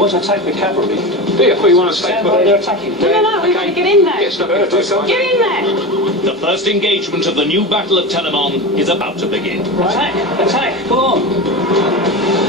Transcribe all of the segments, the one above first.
want to attack the cavalry. Do you? I thought you want to stay Stand put. they're attacking. No, no, no, we want to get in there. Get stuck in. Do something. Get in there. The first engagement of the new Battle of Telamon is about to begin. Attack! Attack! Go on!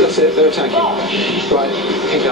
That's it. They're attacking. Right. Kick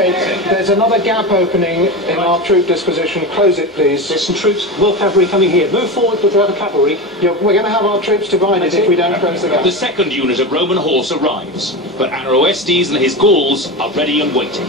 Okay, there's another gap opening in our troop disposition. Close it, please. There's some troops, more cavalry coming here. Move forward with the other cavalry. Yeah, we're going to have our troops divided if we don't close the gap. The second unit of Roman horse arrives, but Aroestes and his Gauls are ready and waiting.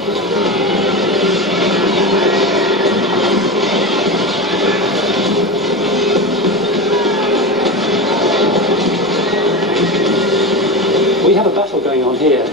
We have a battle going on here.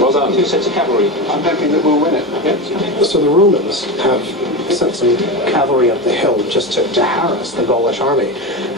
Well done. Two sets of cavalry. I'm hoping that we'll win it. So the Romans have sent some cavalry up the hill just to, to harass the Gaulish army,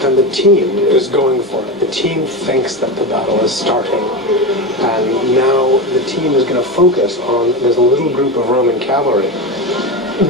and the team is going for it. The team thinks that the battle is starting, and now the team is going to focus on this little group of Roman cavalry,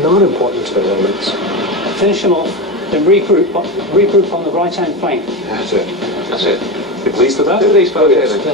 not important to the Romans. Finish them off, then regroup, regroup on the right-hand flank. That's it. That's it. You pleased with that? Who are these folk here then?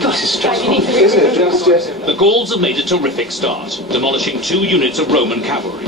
God, it's Jack, you need to Isn't it just yes? The Gauls have made a terrific start, demolishing two units of Roman cavalry.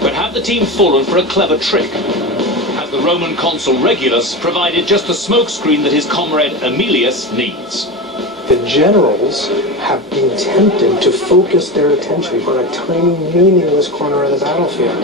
But have the team fallen for a clever trick? Has the Roman consul Regulus provided just the smokescreen that his comrade Aemilius needs? The generals have been tempted to focus their attention on a tiny, meaningless corner of the battlefield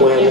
when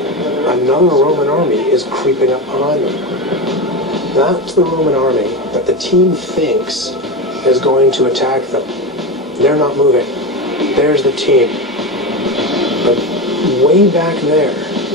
another Roman army is creeping up behind them. That's the Roman army that the team thinks is going to attack them. They're not moving. There's the team. But way back there,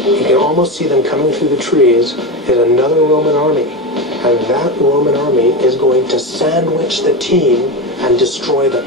you can almost see them coming through the trees, is another Roman army. And that Roman army is going to sandwich the team and destroy them.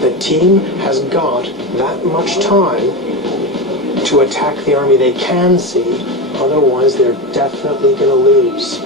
The team has got that much time to attack the army they can see, otherwise they're definitely going to lose.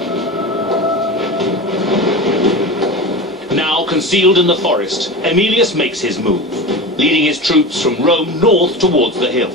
Now concealed in the forest, Aemilius makes his move, leading his troops from Rome north towards the hill.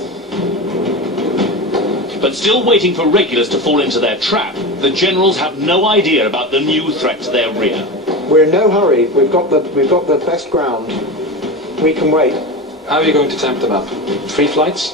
But still waiting for Regulus to fall into their trap, the generals have no idea about the new threat to their rear. We're in no hurry. We've got the we've got the best ground. We can wait. How are you going to tempt them up? Three flights?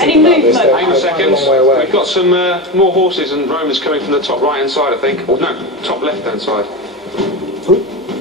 Any movement? Hang on a second. We've got some uh, more horses and Romans coming from the top right hand side, I think. Or no, top left hand side.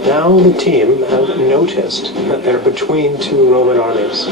Now the team have noticed that they're between two Roman armies.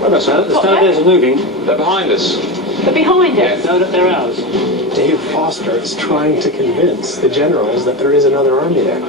No, the Starbers are moving. They're behind us. They're behind us. No, they're ours. Dave Foster is trying to convince the generals that there is another army there.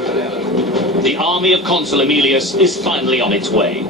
The army of Consul Aemilius is finally on its way.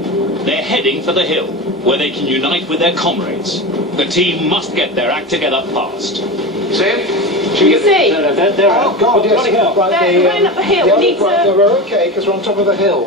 They're heading for the hill, where they can unite with their comrades. The team must get their act together fast. See him? Should Can you see? No, no, they're, they're Oh. God, Bloody yes. hell. Right, They're the, going up the hill. the We need other- right, to- We're okay because we're on top of the hill.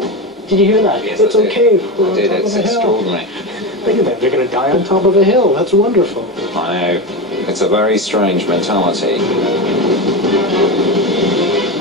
Did you hear that? it's okay. We're on Did top it's of extraordinary. Think of that. They're going to die on top of a hill. That's wonderful. I know. It's a very strange mentality.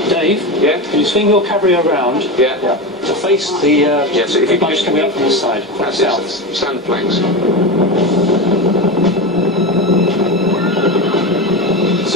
Dave, Yeah? can you swing your cavalry around Yeah. to face the, uh, Yeah, so if the you bunch just- coming up from this side, from the That's south? it. Stand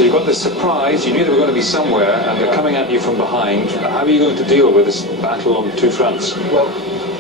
So you've got this surprise, you knew they were going to be somewhere, and they're coming at you from behind. How are you going to deal with this battle on two fronts? Well,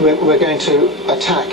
we're, we're going to attack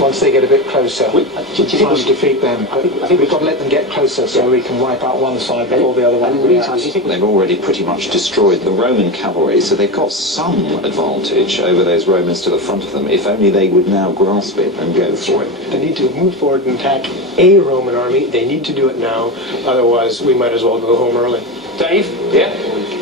once they get a bit closer. We- We, do you think try we and defeat them. I think- I think we've got to let them get closer so we can wipe out one side before the other one And in the meantime, do you think They've already pretty much destroyed the Roman cavalry, so they've got some advantage over those Romans to the front of them, if only they would now grasp it and go for it. They need to move forward and attack a Roman army. They need to do it now. Otherwise, we might as well go home early. Dave, Yeah?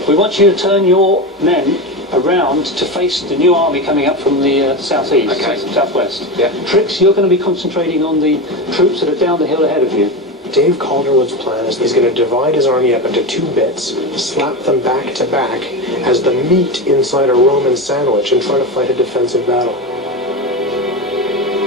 we want you to turn your men around to face the new army coming up from the uh, southeast, Okay. southwest. Yeah. Trix, you're going to be concentrating on the troops that are down the hill ahead of you. Dave Calderwood's plan is he's going to divide his army up into two bits, slap them back to back as the meat inside a Roman sandwich and try to fight a defensive battle.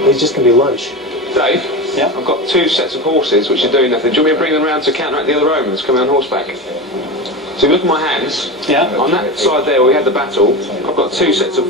It's just going to be lunch. Dave? Yeah? I've got two sets of horses which are doing nothing. Do you want me to bring them round to counteract the other Romans coming on horseback? So if you look at my hands, Yeah. on that side there where we had the battle, I've got two sets of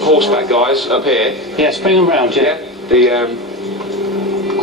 horseback guys up here. Yes, bring them round, Yeah. yeah. The um,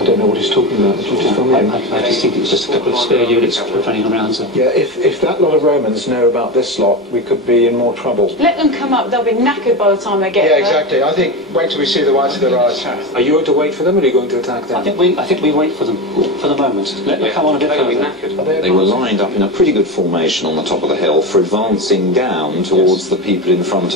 don't know what he's talking about. Did you just film I, in? I, I just think it's just a couple of spare units running around. So. Yeah, if, if that lot of Romans know about this slot, we could be in more trouble. Let them come up. They'll be knackered by the time they get Yeah, there. exactly. I think wait till we see the whites of their eyes. Are you going to wait for them or are you going to attack them? I think we I think we wait for them for the moment. Let them yeah, come on a bit they're going to be further. knackered. They were lined up in a pretty good formation on the top of the hill for advancing down towards the people in front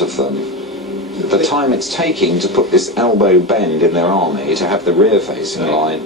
of them. The time it's taking to put this elbow bend in their army to have the rear facing line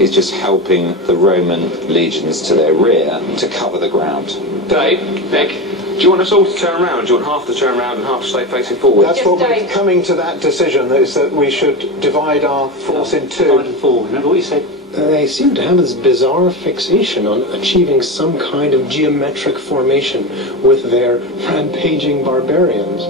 is just helping the Roman legions to their rear to cover the ground. Dave, Nick, do you want us all to turn around? Do you want half to turn around and half to stay facing forward? That's Yes, what we're coming to that decision, is that we should divide our force in Divide two. and fall. Remember what you said? Uh, they seem to have this bizarre fixation on achieving some kind of geometric formation with their rampaging barbarians.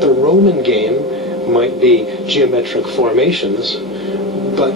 The Roman game might be geometric formations, but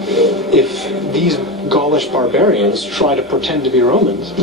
if these Gaulish barbarians try to pretend to be Romans,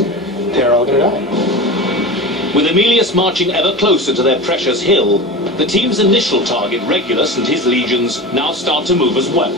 they're all going to die. With Aemilius marching ever closer to their precious hill, the team's initial target, Regulus and his legions, now start to move as well.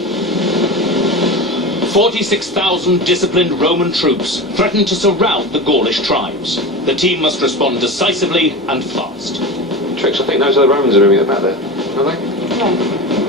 46,000 disciplined Roman troops threaten to surround the Gaulish tribes. The team must respond decisively and fast. Tricks, I think those are the Romans that are moving at the there, aren't they? No,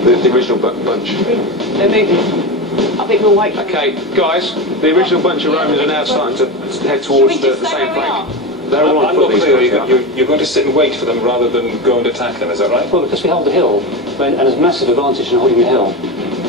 The, the original bu- bunch. they're moving. I think we'll wait. Okay, guys, the original bunch of Romans are now starting to head towards Should the, just the stay same where we flank. They're all on I'm foot, not these clear. guys, You're, aren't you're, you're going to sit and wait for them rather than go and attack them, is that right? Well, because we hold the hill, when- and there's massive advantage in holding the hill.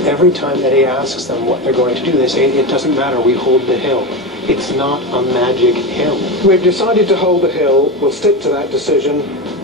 Every time Eddie asks them what they're going to do, they say, it doesn't matter, we hold the hill. It's not a magic hill. We've decided to hold the hill. We'll stick to that decision.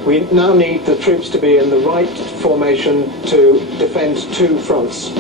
We now need the troops to be in the right formation to defend two fronts.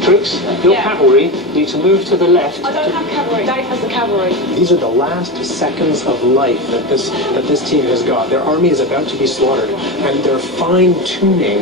Tricks, your Yeah. cavalry need to move to the left. I don't have cavalry. Dave has the cavalry. These are the last seconds of life that this that this team has got. Their army is about to be slaughtered, and they're fine-tuning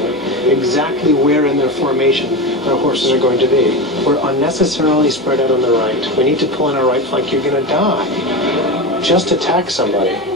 exactly where in their formation their horses are going to be. We're unnecessarily spread out on the right. We need to pull in our right flank. You're going to die. Just attack somebody.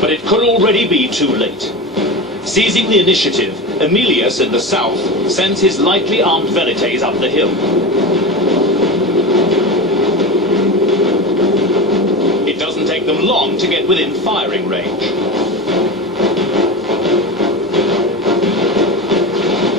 But it could already be too late. Seizing the initiative, Aemilius in the south sends his lightly armed velites up the hill. It doesn't take them long to get within firing range.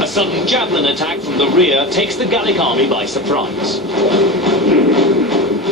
A sudden javelin attack from the rear takes the Gallic army by surprise.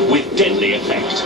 With deadly effect.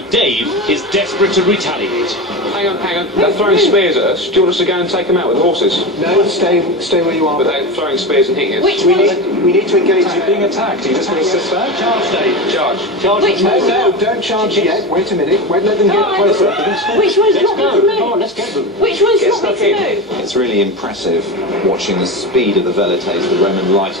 Lieutenant Dave is desperate to retaliate. Hang on, hang on. They're throwing spears at us. Do you want us to go and take them out with horses? No, stay, stay where you are. But they're throwing spears and hitting us. Which We need, we need to engage. You're being attacked. Are you just going to sit back? Charge, Dave. Charge. Charge. Which no, No, don't charge yet. Wait a minute. Wait, let them get Guys, closer. Which one's Let's not go. meant to Come on, let's get them. Which one's Get not meant in. to move? It's really impressive watching the speed of the velites, the Roman light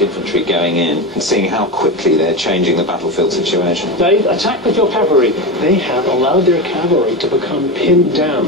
infantry going in, and seeing how quickly they're changing the battlefield situation. Dave, attack with your cavalry. They have allowed their cavalry to become pinned down.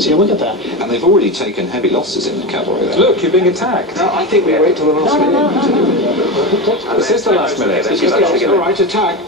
See, look at that. And they've already taken heavy losses in the cavalry. there. Look, you're being attacked. No, I think we wait till the last No, no, minute. no, no, no, no. This is the last minute. Let's Yes, get all right, attack.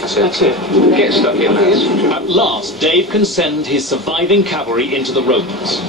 That's it. That's it. Get stuck in, lads. At last, Dave can send his surviving cavalry into the Romans.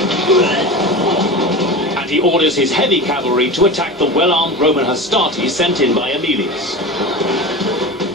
And he orders his heavy cavalry to attack the well-armed Roman hastati sent in by Aemilius.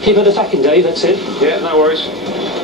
Keep it attacking, Dave. That's it. Yeah, no worries.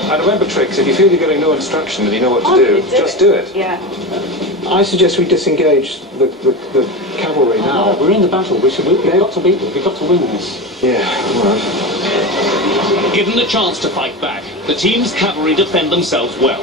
And remember, Tricks, if you feel you're getting no instruction and you know what to I'm do, gonna just do it. Yeah. I suggest we disengage the, the, the cavalry No, now. Uh-huh. we're in the battle. We should, we, we've got to beat them. We've got to win this. Yeah, all right. Given the chance to fight back, the team's cavalry defend themselves well.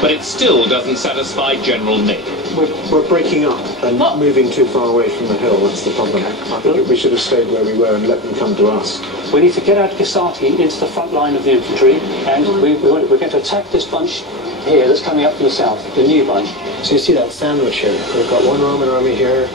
But it still doesn't satisfy General Nick. We're, we're breaking up and What? moving too far away from the hill. That's the problem. I think we should have stayed where we were and let them come to us. We need to get out Gaesatae into the front line of the infantry, and mm-hmm. we, we, we're going to attack this bunch here that's coming up from the south, the new bunch. So you see that sandwich here. We've got one Roman army here,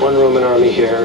one Roman army here.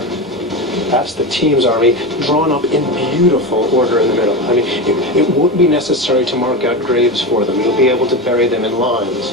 That's the team's army drawn up in beautiful order in the middle. I mean, it, it won't be necessary to mark out graves for them. You'll be able to bury them in lines.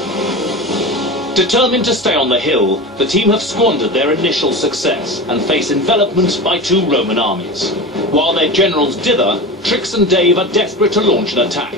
Determined to stay on the hill, the team have squandered their initial success and face envelopment by two Roman armies. While their generals dither, Trix and Dave are desperate to launch an attack.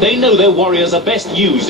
They know their warriors are best used